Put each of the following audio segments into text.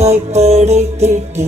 எனக்காய் படைத்திட்டு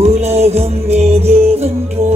உலகம் எதுவென்றோ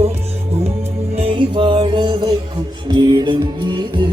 உன்னை வாழ வைக்கும் இடம் இது.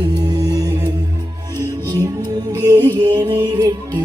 இங்கே என்னை விட்டு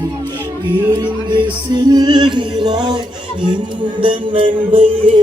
பிரிந்து செல்கிறாய். இந்த நண்பையே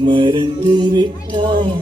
மறந்து விட்டாய்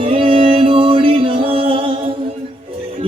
ஏன்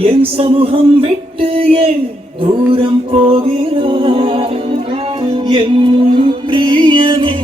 என் சமூகம் விட்டு ஏன் தூரம் போகிறார்? என் பிரியனே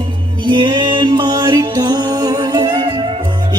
ஏன் மாறிட்டார்?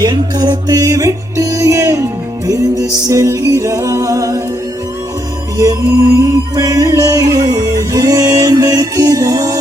என் கரத்தை விட்டு ஏன் பிரிந்து செல்கிறார்? என் பிள்ளையே ஏன் வெறுக்கிறாய்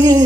பிள்ளையே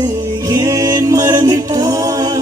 ஏன் மறந்துட்டாய்?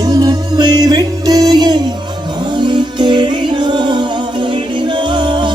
என் நட்பை விட்டு என் மாயை தேடினாய்.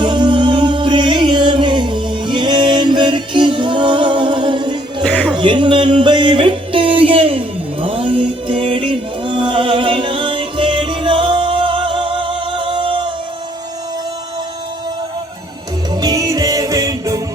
என் பிரியமே ஏன் வெறுக்கிறாய்? என் அன்பை விட்டு என் மாலை தேடினார் நீரே வேண்டும்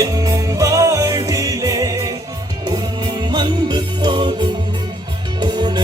என்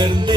உணர்ந்தே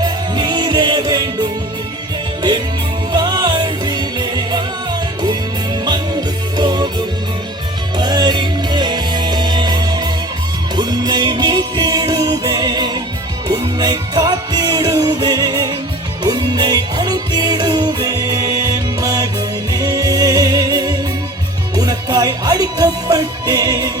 உனக்காய் அடிக்கப்பட்டேன்.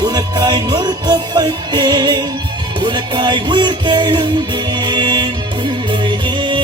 உனக்காய் நொறுக்கப்பட்டேன். உனக்காய் உயிர் தெழுந்தேன். பிள்ளையே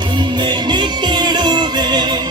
உன்னை மீட்டிடுவேன்.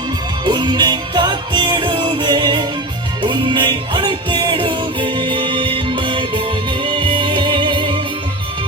உன்னை காத்திடுவேன். உன்னை அணைத்திடுவேன். மகனே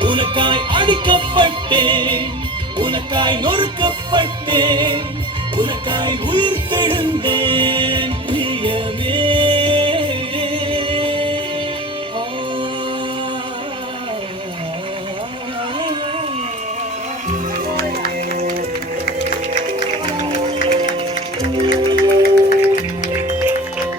உனக்காய் அடிக்கப்பட்டேன். உனக்காய் நொறுக்கப்பட்டேன். உனக்காய் உயிர் தெழுந்தேன்.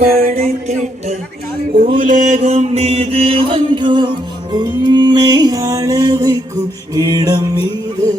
படைத்திட்ட உலகம் மீது அன்றோ உன்னை ஆள வைக்கும் இடம் மீது.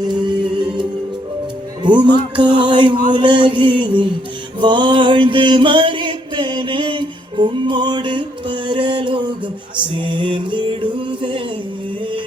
உமக்காய் உலகினில் வாழ்ந்து மறிப்பேனே உம்மோடு பரலோகம் சேர்ந்திடுவேன்.